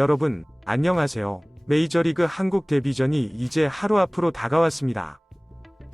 여러분, 안녕하세요. 메이저리그 한국 데뷔전이 이제 하루 앞으로 다가왔습니다.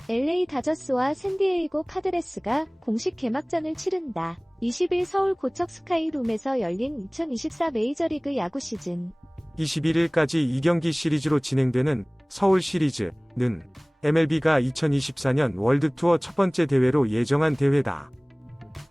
LA 다저스와 샌디에이고 파드레스가 공식 개막전을 치른다. 20일 서울 고척 스카이룸에서 열린 2024 메이저리그 야구 시즌. 21일까지 2경기 시리즈로 진행되는 서울 시리즈는 MLB가 2024년 월드투어 첫 번째 대회로 예정한 대회다.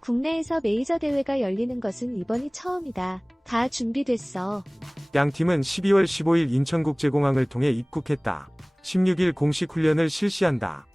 국내에서 메이저 대회가 열리는 것은 이번이 처음이다. 다 준비됐어. 양 팀은 12월 15일 인천국제공항을 통해 입국했다. 16일 공식 훈련을 실시한다.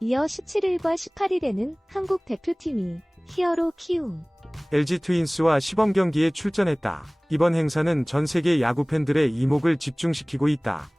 이어 17일과 18일에는 한국 대표팀이 히어로 키움, LG 트윈스와 시범 경기에 출전했다. 이번 행사는 전 세계 야구 팬들의 이목을 집중시키고 있다.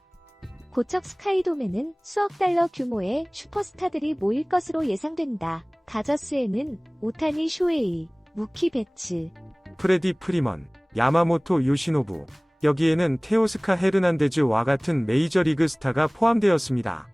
고척 스카이돔에는 수억 달러 규모의 슈퍼스타들이 모일 것으로 예상된다. 다저스에는 오타니 쇼헤이, 무키 베츠, 프레디 프리먼, 야마모토 요시노부, 여기에는 테오스카 헤르난데즈와 같은 메이저리그 스타가 포함되었습니다.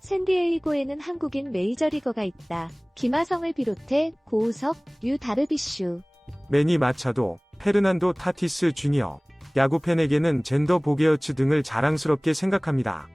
샌디에이고에는 한국인 메이저리거가 있다. 김하성을 비롯해 고우석, 류 다르비슈, 매니 마차도, 페르난도 타티스 주니어, 야구 팬에게는 젠더 보게어츠 등을 자랑스럽게 생각합니다.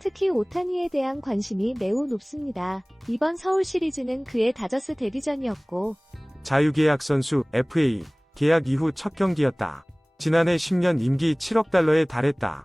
특히 오타니에 대한 관심이 매우 높습니다. 이번 서울 시리즈는 그의 다저스 데뷔전이었고 자유계약 선수 FA 계약 이후 첫 경기였다. 지난해 10년 임기 7억 달러에 달했다.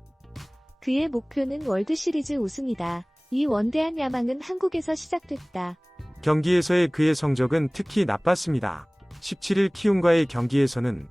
그의 목표는 월드 시리즈 우승이다. 이 원대한 야망은 한국에서 시작됐다. 경기에서의 그의 성적은 특히 나빴습니다. 17일 키움과의 경기에서는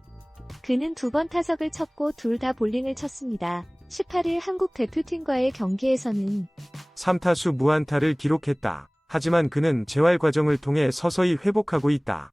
그는 두 번 타석을 쳤고 둘 다 볼링을 쳤습니다. 18일 한국 대표팀과의 경기에서는 3타수 무안타를 기록했다. 하지만 그는 재활 과정을 통해 서서히 회복하고 있다.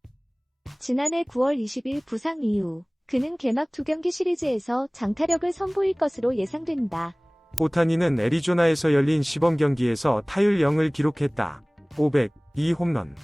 지난해 9월 20일 부상 이후 그는 개막 두 경기 시리즈에서 장타력을 선보일 것으로 예상된다. 오타니는 애리조나에서 열린 시범 경기에서 타율 0을 기록했다. 500, 2 홈런.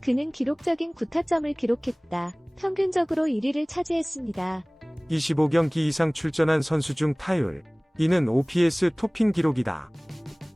그는 기록적인 9타점을 기록했다. 평균적으로 1위를 차지했습니다. 25경기 이상 출전한 선수 중 타율. 이는 OPS 토핑 기록이다.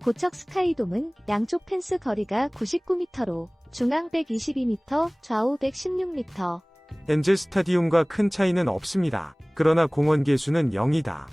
고척 스카이돔은 양쪽 펜스 거리가 99m로 중앙 122m, 좌우 116m. 엔젤 스타디움과 큰 차이는 없습니다. 그러나 공원 개수는 0이다.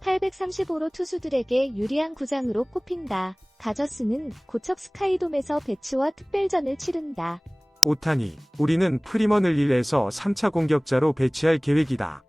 835로 투수들에게 유리한 구장으로 꼽힌다. 다저스는 고척 스카이돔에서 배치와 특별전을 치른다. 오타니, 우리는 프리먼을 1에서 3차 공격자로 배치할 계획이다.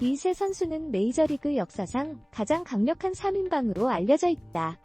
이 세 선수는 메이저리그 역사상 가장 강력한 3인방으로 알려져 있다.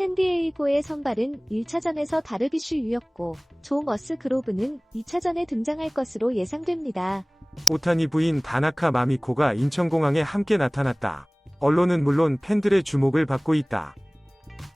샌디에이고의 선발은 1차전에서 다르비슈 유였고 조 머스 그로브는 2차전에 등장할 것으로 예상됩니다. 오타니 부인 다나카 마미코가 인천공항에 함께 나타났다. 언론은 물론 팬들의 주목을 받고 있다.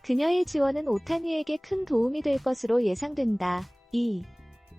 그녀의 지원은 오타니에게 큰 도움이 될 것으로 예상된다. 2.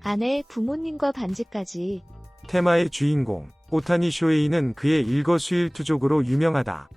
아내, 부모님과 반지까지. 테마의 주인공, 오타니 쇼헤이는 그의 일거수일투족으로 유명하다.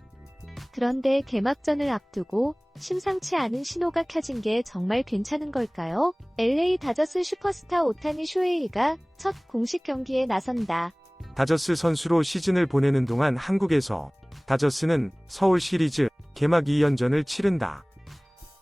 그런데 개막전을 앞두고 심상치 않은 신호가 켜진 게 정말 괜찮은 걸까요? LA 다저스 슈퍼스타 오타니 쇼헤이가 첫 공식 경기에 나선다. 다저스 선수로 시즌을 보내는 동안 한국에서 다저스는 서울 시리즈 개막 2연전을 치른다.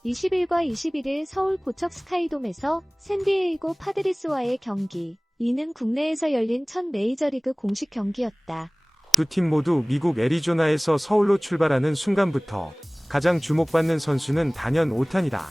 20일과 21일 서울 고척 스카이돔에서 샌디에이고 파드리스와의 경기. 이는 국내에서 열린 첫 메이저리그 공식 경기였다. 두 팀 모두 미국 애리조나에서 서울로 출발하는 순간부터 가장 주목받는 선수는 단연 오탄이다.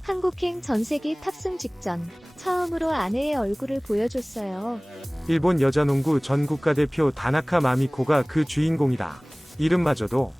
한국행 전세기 탑승 직전 처음으로 아내의 얼굴을 보여줬어요. 일본 여자농구 전 국가대표 다나카 마미코가 그 주인공이다. 이름마저도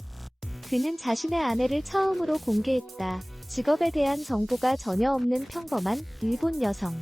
그는 자신의 아내를 처음으로 공개했다. 직업에 대한 정보가 전혀 없는 평범한 일본 여성.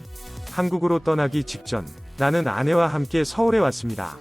한국으로 떠나기 직전 나는 아내와 함께 서울에 왔습니다.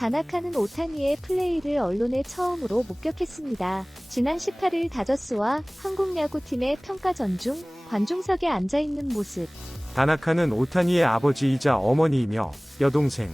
다나카는 오타니의 플레이를 언론에 처음으로 목격했습니다. 지난 18일 다저스와 한국 야구팀의 평가전 중 관중석에 앉아 있는 모습. 다나카는 오타니의 아버지이자 어머니이며 여동생,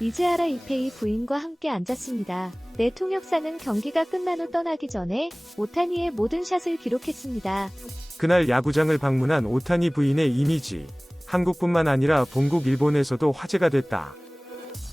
이즈하라 이페이 부인과 함께 앉았습니다. 내 통역사는 경기가 끝난 후 떠나기 전에 오타니의 모든 샷을 기록했습니다. 그날 야구장을 방문한 오타니 부인의 이미지, 한국뿐만 아니라 본국 일본에서도 화제가 됐다.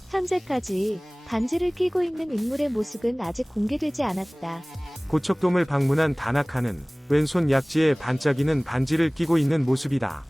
현재까지 반지를 끼고 있는 인물의 모습은 아직 공개되지 않았다. 고척돔을 방문한 다나카는 왼손 약지에 반짝이는 반지를 끼고 있는 모습이다.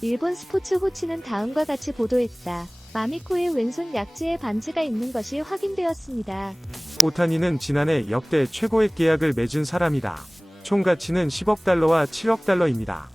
일본 스포츠 호치는 다음과 같이 보도했다. 마미코의 왼손 약지에 반지가 있는 것이 확인되었습니다. 오타니는 지난해 역대 최고액 계약을 맺은 사람이다. 총 가치는 10억 달러와 7억 달러입니다.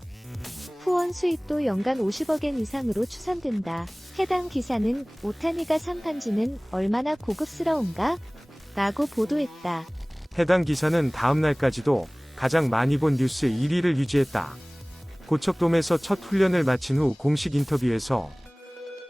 후원 수입도 연간 50억엔 이상으로 추산된다. 해당 기사는 오타니가 산 반지는 얼마나 고급스러운가? 라고 보도했다. 해당 기사는 다음 날까지도 가장 많이 본 뉴스 1위를 유지했다. 고척돔에서 첫 훈련을 마친 후 공식 인터뷰에서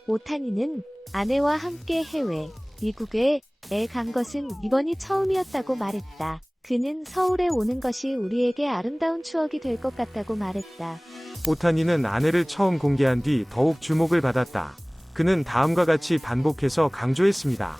오타니는 아내와 함께 해외, 미국에 에간 것은 이번이 처음이었다고 말했다. 그는 서울에 오는 것이 우리에게 아름다운 추억이 될 것 같다고 말했다. 오타니는 아내를 처음 공개한 뒤 더욱 주목을 받았다. 그는 다음과 같이 반복해서 강조했습니다.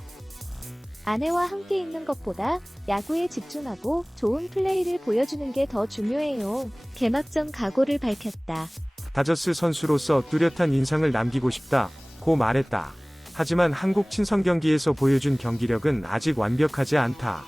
아내와 함께 있는 것보다 야구에 집중하고 좋은 플레이를 보여주는 게 더 중요해요. 개막전 각오를 밝혔다. 다저스 선수로서 뚜렷한 인상을 남기고 싶다. 고 말했다. 하지만 한국 친선 경기에서 보여준 경기력은 아직 완벽하지 않다.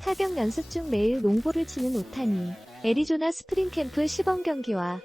타격 연습 중 매일 농구를 치는 오타니. 애리조나 스프링 캠프 시범 경기와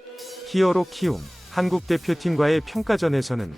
히어로 키움 한국 대표팀과의 평가전에서는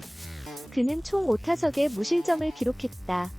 그는 총 5타석에 무실점을 기록했다.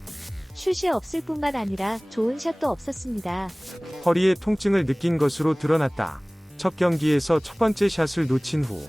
슛이 없을 뿐만 아니라 좋은 샷도 없었습니다. 허리에 통증을 느낀 것으로 드러났다. 첫 경기에서 첫 번째 샷을 놓친 후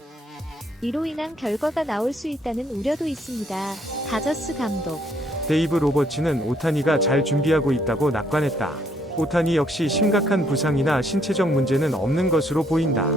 이로 인한 결과가 나올 수 있다는 우려도 있습니다. 다저스 감독. 데이브 로버츠는 오타니가 잘 준비하고 있다고 낙관했다. 오타니 역시 심각한 부상이나 신체적 문제는 없는 것으로 보인다.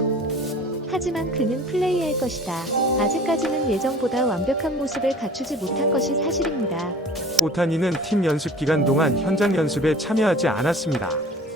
하지만 그는 플레이할 것이다. 아직까지는 예정보다 완벽한 모습을 갖추지 못한 것이 사실입니다. 오타니는 팀 연습 기간 동안 현장 연습에 참여하지 않았습니다.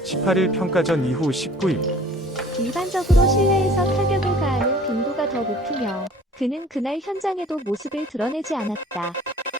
18일 평가전 이후 19일 일반적으로 실내에서 타격을 가하는 빈도가 더 높으며 그는 그날 현장에도 모습을 드러내지 않았다.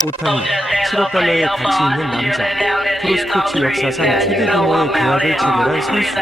오타니 7억 달러의 가치 있는 남자 프로스포츠 역사상 최대 규모의 계약을 체결한 선수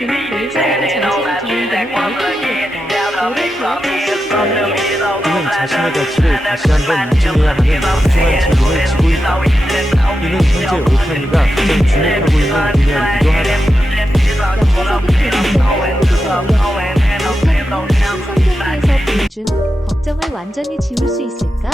그는 메이저리그 전체를 뒤흔드는 아이콘이었다. 올해 계약 첫 시즌에 그는 자신의 가치를 다시 한번 인증해야 하는 막중한 책임을 지고 있다. 이는 현재 오타니가 가장 주목하고 있는 분야이기도 하다. 걱정을 완전히 지울 수 있을까?